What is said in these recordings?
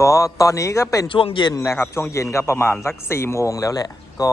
ก็ตอนนี้ก็เป็นช่วงเย็นนะครับ ช่วงเย็นก็ประมาณสัก4ี่โมงแล้วแหละ ก็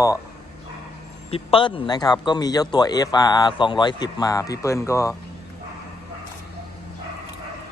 พี่เปิ้ลนะครับ ก็มีเจ้าตัว FRR 210 มาพี่เปิ้ลก็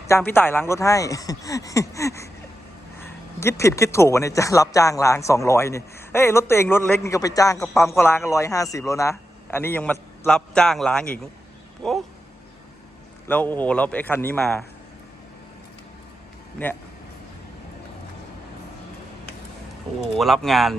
จ้างพี่ต่ายล้างรถให้ คิดผิดคิดถูกเนี่ยจะรับจ้างล้าง 200 นี่เฮ้ยรถตัวเองรถเล็กนี่ก็ไปจ้างกระปั๊มก็ล้างก็ร้อยห้าสิบแล้วนะ อันนี้ยังมารับจ้างล้างอีกโอ้แล้วโอ้โหแล้วไอ้คันนี้มา เนี่ย โอ้โห รับงาน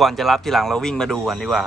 ก่อนจะรับทีหลังเราวิ่งมาดูกันดีกว่า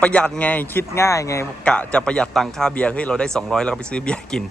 ประหยัดไงคิดง่ายไงกะจะประหยัดตังค่าเบียร์เฮ้ยเราได้สองร้อยเราก็ไปซื้อเบียร์กิน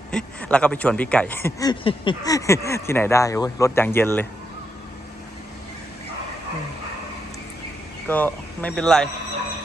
แล้วก็ไปชวนพี่ไก่ ที่ไหนได้โอ้ยรถอย่างเย็นเลย ก็ไม่เป็นไร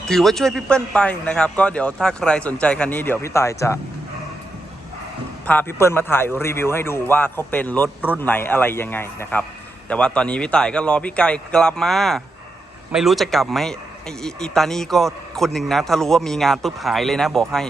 ถือว่าช่วยพี่เปิ้ลไปนะครับ ก็เดี๋ยวถ้าใครสนใจคันนี้เดี๋ยวพี่ตายจะาพี่เปิ้ลมาถ่ายรีวิวให้ดูว่าเขาเป็นรถรุ่นไหนอะไรยังไงนะครับ แต่ว่าตอนนี้พี่ต่ายก็รอพี่ไก่กลับมา ไม่รู้จะกลับไหมไออีอีตานี่ก็คนหนึ่งนะ ถ้ารู้ว่ามีงานปุ๊บหายเลยนะ บอกให้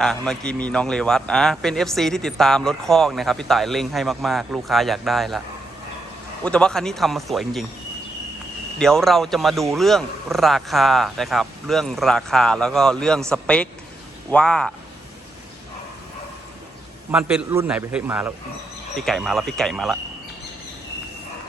อะเมื่อกี้มีน้องเลวัตอะเป็น FC ที่ติดตามรถคอกนะครับ พี่ต่ายเล่งให้มาก ๆ ลูกค้าอยากได้ละอุ้แต่ว่าคันนี้ทำมาสวยจริงๆ เดี๋ยวเราจะมาดูเรื่องราคานะครับ เรื่องราคาแล้วก็เรื่องสเปคว่า มันเป็นรุ่นไหนไปเฮ้ยมาแล้วพี่ไก่มาแล้วพี่ไก่มาละ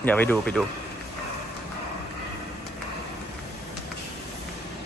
เดี๋ยวไปดูไปดู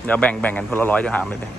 เดี๋ยวแบ่งแบ่งกันคนละร้อยเดี๋ยวหาไม่แบ่ง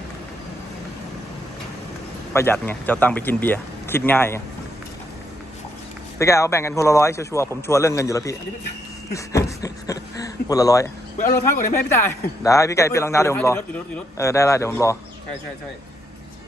ประหยัดไงจะตังค์ไปกินเบียร์คิดง่ายไงพี่ไก่เอาแบ่งกันคนละร้อยชัวร์ๆผมชัวร์เรื่องเงินอยู่แล้วพี่ คนละร้อย ไปเอารองเท้าก่อนได้ไหมพี่ตายได้พี่ไก่เปลี่ยนรองเท้าเดี๋ยวผมรอ อยู่รถอยู่รถเออได้ได้เดี๋ยวผมรอ ใช่ใช่ใช่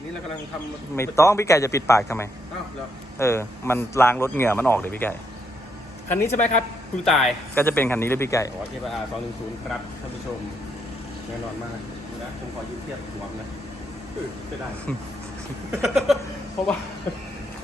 นี่เรากำลังทำไม่ต้องพี่ไก่จะปิดปากทำไม อ้าวเหรอเออ มันล้างรถเหงื่อมันออกเลยพี่ไก่ คันนี้ใช่ไหมครับ คุณตายก็จะเป็นคันนี้เลยพี่ไก่ ขอเอฟอาร์สองหนึ่งศูนย์ครับท่านผู้ชมแน่นอนมากนะผมขอยืมเทียบหัวนะเออไม่ได้ เพราะว่า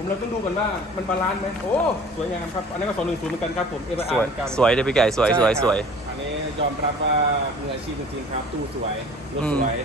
ผมเราต้องดูกันว่ามันบาลานซ์ไหมโอ้สวยงามครับ อันนั้นก็สองหนึ่งศูนย์เหมือนกันครับผมเอฟอาสร์วยเหมือนกันสวยเลยพี่ไก่สวยสวยสวย ใช่ครับอันนี้ยอมรับว่ามืออาชีพจริงๆครับ ตู้สวยรถสวย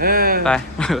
เออไป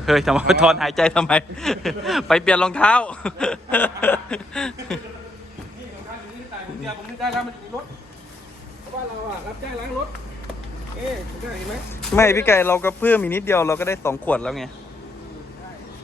เฮ้ยทำไมถอนหายใจทำไม ไปเปลี่ยนรองเท้า นี่ของท่านอยู่นี่แต่ผมเดียวผมนึกได้แล้วมันอยู่ในรถเพราะว่าเราอะรับจ้างล้างรถเอ๊ะผมได้เห็นไหมไม่พี่ไก่เราก็เพิ่มอีกนิดเดียวเราก็ได้สองขวดแล้วไง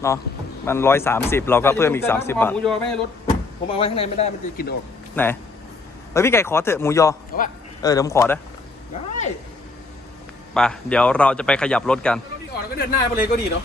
เนาะมันร้อยสามสิบเราก็เพิ่มอีกสามสิบบาทหมูยอไม่ให้รถผมเอาไว้ข้างในไม่ได้มันจะกลิ่นออกไหนเฮ้ยพี่ไก่ขอเถอะหมูยอเอาปะเออเดี๋ยวผมขอนะได้ไปเดี๋ยวเราจะไปขยับรถกันรถที่ออกแล้วก็เดินหน้าไปเลยก็ดีเนาะ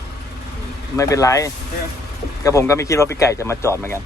ไม่เป็นไรเออก็ผมก็ไม่คิดว่าพี่ไก่จะมาจอดเหมือนกัน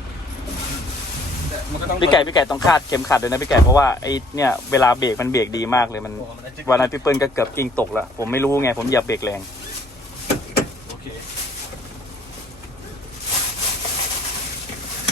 แต่มันก็ต้องพี่ไก่พี่ไก่ต้องคาดเข็มขัดด้วยนะพี่ไก่เพราะว่าไอ้เนี่ยเวลาเบรกมันเบรกดีมากเลยมันวันนั้นพี่เปิ้ลก็เกือบกิ้งตกแล้วผมไม่รู้ไงผมเหยียบเบรกแรง โอเค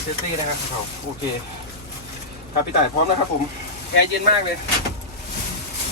เซ ฟตี้นะครับเขาโอเค ครับพี่ต่ายพร้อมแล้วครับผมแอร์เย็นมากเลย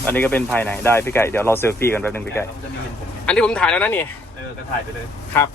อันนี้ก็เป็นภายในได้พี่ไก่เดี๋ยวเราเซลฟี่กันแป๊บนึงพี่ไก่อันนี้ผมถ่ายแล้วนะนี่ เออก็ถ่ายไปเลย ครับ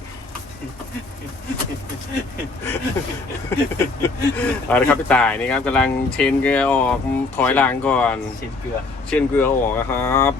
เอาละครับพี่ต่ายนี่ครับกำลังเชนเกลือออกถอยหลังก่อนชิ้นเกลือ เชนเกลือออกนะครับ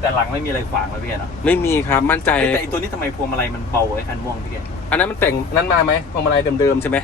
แต่หลังไม่มีอะไรขวางเลยพี่ไก่เนาะไม่มีครับมั่นใจเอ้ยแต่ไอตัวนี้ทำไมพวงมาลัยมันเบาไอ้คันม่วงพี่ไก่ อันนั้นมันแต่งนั้นมาไหมพวงมาลัยเดิมๆใช่ไหม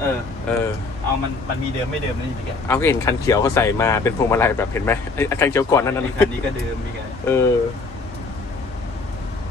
เออ เออ เอามันมันมีเดิมไม่เดิมนะนี่พี่ไก่เอาก็เห็นคันเขียวเขาใส่มาเป็นพวงมาลัยแบบเห็นไหมไอ้คันเขียวก่อนนั้นนั้นไอ้คันนี้ก็เดิมพี่ไก่เออ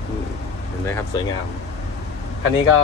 อืมเห็นไหมครับสวยงาม คันนี้ก็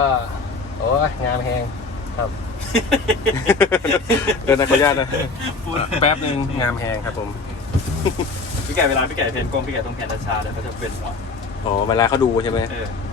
โอ้ยงามแหงครับเดินนะขออนุญาตนะพูดแป๊บหนึ่งงามแหงครับผมพี่ไก่เวลาพี่ไก่เพนกล้องพี่ไก่ต้องแพนช้าๆเดี๋ยวเขาจะเป็นหัวอ๋อเวลาเขาดูใช่ไหมเออเ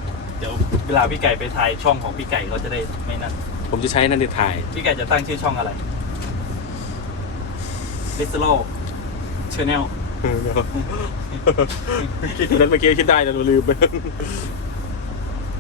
ดี๋ยวเวลาพี่ไก่ไปถ่ายช่องของพี่ไก่เขาจะได้ไม่นั่นผมจะใช้นั่นในถ่าย พี่ไก่จะตั้งชื่อช่องอะไร l i s t e r o Channel คิดนั้นเมื่อกี้คิดได้แต่เราลืมไป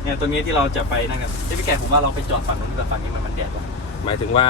เนี่ยตรงนี้ที่เราจะไปนั่นกันเอ้ยพี่แกผมว่าเราไปจอดฝั่งนู้นดีกว่าฝั่งนี้มันมันแดดว่ะหมายถึงว่า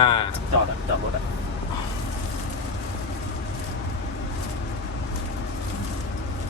จอดอะจอดรถอะ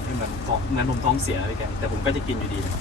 นี่มันท้องงั้นผมท้องเสียนะพี่แกแต่ผมก็จะกินอยู่ดีนะ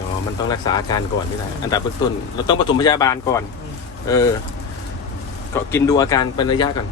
อ๋อ มันต้องรักษาอาการก่อนไม่ได้ อันดับเบื้องต้น เราต้องปฐมพยาบาลก่อน เออ ก็กินดูอาการเป็นระยะก่อน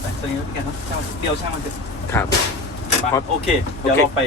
ไปตรงนี้พี่แกครับช่างมันเดียวช่างมันเถอะครับ ไปครับโอเค เดี๋ยวโอเค เราไป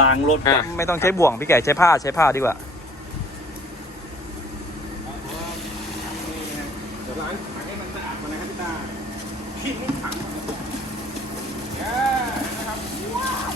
ล้างรถกันอะไม่ต้องใช้บ่วงพี่แกใช้ผ้าใช้ผ้าดีกว่า เดี๋ยวล้างถังให้มันสะอาดก่อนนะครับพี่ตาทิ้งถังเย้นะครับว้าว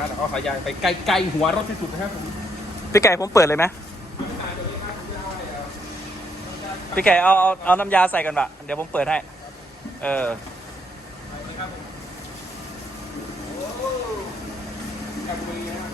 ฮะแล้วเอาขายางไปใกล้ๆหัวรถที่สุดนะครับผมพี่ไก่ผมเปิดเลยไหมพี่ไก่เอาเอาเอาน้ำยาใส่กันปะเดี๋ยวผมเปิดให้ เออ กันมือนะครับ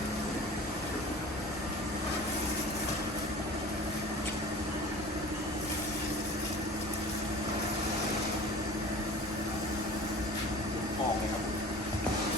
ออกเลยครับ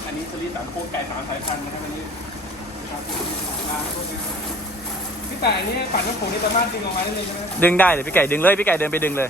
อันนี้ สลิดสามโครงไก่สามสายพันธุ์นะครับอันนี้ครับผมล้างพวกนี้ครับพี่แต่อันนี้ปั่นน้ำผงนี่สามารถดึงออกมาได้เลยใช่ไหมดึงได้เลยพี่ไก่ดึงเลยพี่ไก่เดินไปดึงเลย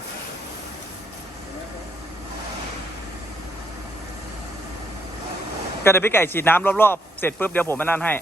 ก็เดี๋ยวพี่ไก่ฉีดน้ำรอบๆ เสร็จปุ๊บเดี๋ยวผมมานั่นให้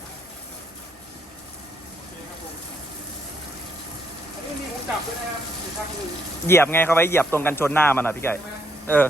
อันนี้มีหูจับด้วยนะครับอยู่ข้างหนึ่งเหยียบไงเขาไว้เหยียบตรงกันชนหน้ามันอะพี่ไก่ ใช่ไหม เออ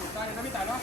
ถูกได้นะพี่แต่เนาะ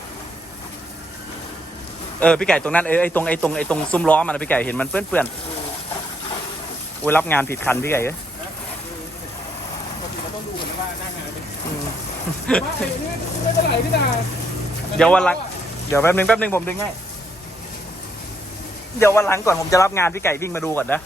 เออพี่ไก่ตรงนั้นเออไอตรงไอตรงไอตรงซุ้มล้อมันอะพี่ไก่เห็นมันเปื้อนๆโอ้ยรับงานผิดคันพี่ไก่เอ้ยปกติเราต้องดูกันนะว่าหน้างานเป็นว่าไอ้นี่ไม่เป็นไรพี่ตาเดี๋ยววันหลังเดี๋ยวแป๊บนึงแป๊บนึงผมดึงให้เดี๋ยววันหลังก่อนผมจะรับงานพี่ไก่วิ่งมาดูก่อนนะ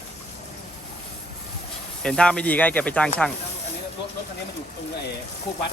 เห็นท่าไม่ดีก็ให้แกไปจ้างช่างอันนี้รถรถคันนี้มันอยู่ตรงไอ้โคกวัด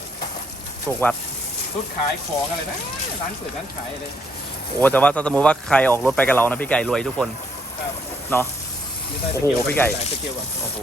ถูกวัด รถขายของอะไรนะร้านเปิดร้านขายอะไร โอ้แต่ว่าถ้าสมมติว่าใครออกรถไปกับเรานะพี่ไก่รวยทุกคนครับเนาะไม่ได้โอ้โหพี่ไก่ตะเกียบก่อนโอ้โห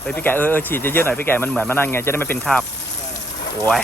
เฮ้ยพี่ไก่เออเออฉีดเยอะๆหน่อยพี่ไก่มันเหมือนมานั่งไงจะได้ไม่เป็นคราบใช่โอ้ย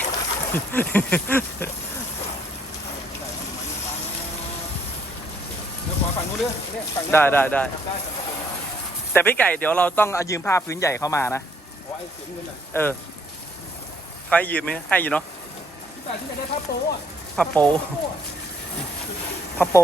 เดี๋ยวขอฝั่งนู้นด้วยเนี่ยฝั่งนู้นได้ได้ได้ครับได้ครับแต่พี่ไก่เดี๋ยวเราต้องเอายืมผ้าพื้นใหญ่เข้ามานะโอ้ไอ้เสียงเงินอะเออเขาให้ยืมไหมให้อยู่เนาะพี่แต่ที่ไหนได้ผ้าโป๊อะผ้าโปผ้าโป๊อะ ผ้าโป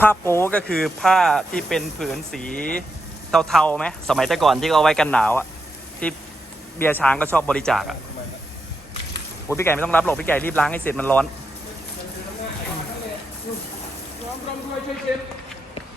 ผ้าโปก็คือผ้าที่เป็นผืนสีเทาๆไหมสมัยแต่ก่อนที่เขาเอาไว้กันหนาวอะที่เบียร์ช้างก็ชอบบริจาคอะทำไมนะโอ้ยพี่ไก่ไม่ต้องรับหรอกพี่ไก่รีบล้างให้เสร็จมันร้อนรวมรวมด้วยช่วยเก็บ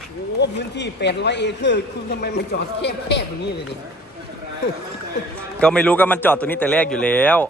โอ้โหพื้นที่800เอเคอร์คุณทำไมมันจอดแคบๆอย่างนี้เลยดิก็ไม่รู้ก็มันจอดตัวนี้แต่แรกอยู่แล้ว 88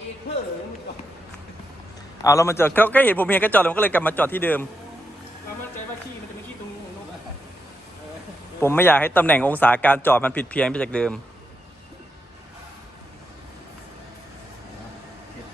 เอเคอร์มันจอด เอาแล้วมันจอดเขาก็เห็นผมเพียงก็จอดแล้วมันก็เลยกลับมาจอดที่เดิม เรามั่นใจว่าขี้มันจะไม่ขี้ตรงนู้นของนกอะผมไม่อยากให้ตำแหน่งองศาการจอดมันผิดเพี้ยนไปจากเดิม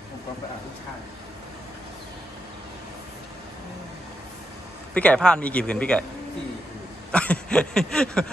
ผมความสะอาดทุกชาติพี่ไก่ผ้านมีกี่ผืนพี่ไก่ ที่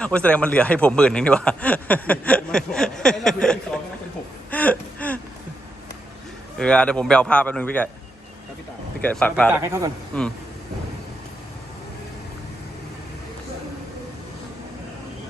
โอ้ยแสดงมันเหลือให้ผมหมื่นหนึ่งดีกว่ามันสองไอ้เราคือที่สองนะเป็นหกเออเดี๋ยวผมไปเอาผ้าแป๊บนึงพี่ไก่ครับ พี่ตาพี่ไก่ฝากผ้าพี่ตาให้เขาก่อนอืม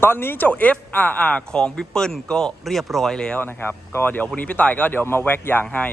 ตอนนี้เจ้า FRR ของบิปเปิลก็เรียบร้อยแล้วนะครับ ก็เดี๋ยวพรุ่งนี้พี่ต่ายก็เดี๋ยวมาแว็กยางให้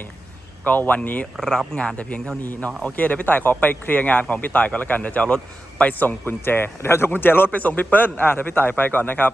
ก็วันนี้รับงานแต่เพียงเท่านี้เนาะ โอเค เดี๋ยวพี่ต่ายขอไปเคลียร์งานของพี่ต่ายก่อนแล้วกัน เดี๋ยวจะเอารถไปส่งกุญแจ เดี๋ยวจะเอากุญแจรถไปส่งพี่เปิ้ลอะเดี๋ยวพี่ต่ายไปก่อนนะครับ